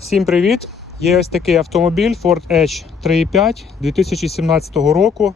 Всім привіт! Є ось такий автомобіль Ford Edge 3.5 2017 року.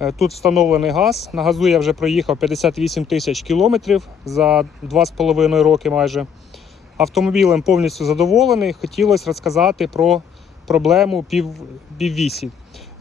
Е, Тут встановлений газ. На газу я вже проїхав 58 тисяч кілометрів за 2,5 роки майже. Автомобілем повністю задоволений. Хотілося розказати про проблему пів, піввісі.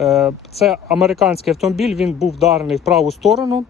Е, Це американський автомобіль, він був вдарений в праву сторону.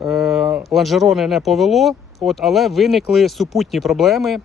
Е, Лонжерони не повело, от, але виникли супутні проблеми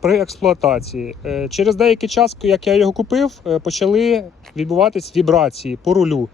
при експлуатації. Е, Через деякий час, як я його купив, е, почали відбуватись вібрації по рулю.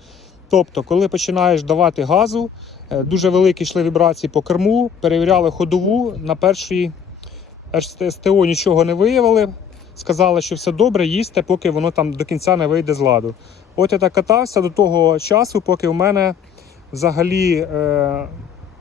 Тобто, коли починаєш давати газу, е, дуже великі йшли вібрації по керму, перевіряли ходову. На першій СТО нічого не виявили. Сказали, що все добре, їсте, поки воно там до кінця не вийде з ладу. От я так катався до того часу, поки в мене взагалі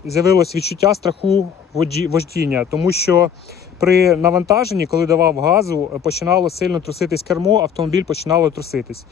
з'явилось відчуття страху вождіння, тому що при навантаженні, коли давав газу, е, починало сильно труситись кермо, автомобіль починало труситись.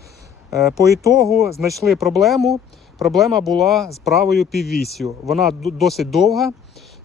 Е, По ітогу знайшли проблему. Проблема була з правою піввісю. Вона досить довга,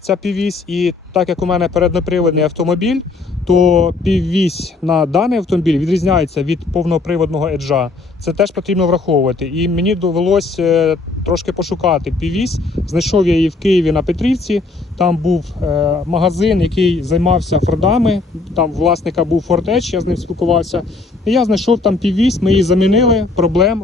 ця піввісь, і так як у мене переднеприводний автомобіль, то піввісь на даний автомобіль відрізняється від повноприводного еджа. Це теж потрібно враховувати. І мені довелось е, трошки пошукати піввісь. Знайшов я її в Києві на Петрівці. Там був е, магазин, який займався фордами. Там власника був Edge, я з ним спілкувався. І я знайшов там піввісь, ми її замінили. Проблем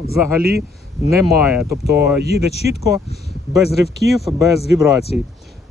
взагалі немає. Тобто їде чітко, без ривків, без вібрацій.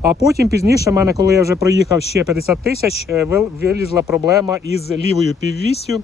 А потім пізніше, в мене, коли я вже проїхав ще 50 тисяч, е, вилізла проблема із лівою піввіссю.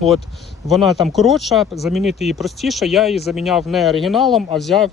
От вона там коротша, замінити її простіше. Я її заміняв не оригіналом, а взяв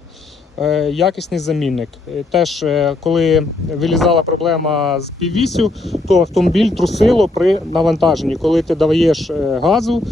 е, якісний замінник. Е, Теж, е, коли вилізала проблема з піввісю, то автомобіль трусило при навантаженні. Коли ти даєш е, газу,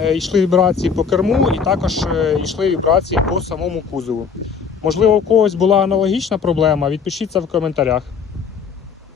е, йшли вібрації по керму, і також йшли вібрації по самому кузову. Можливо, у когось була аналогічна проблема. Відпишіться в коментарях.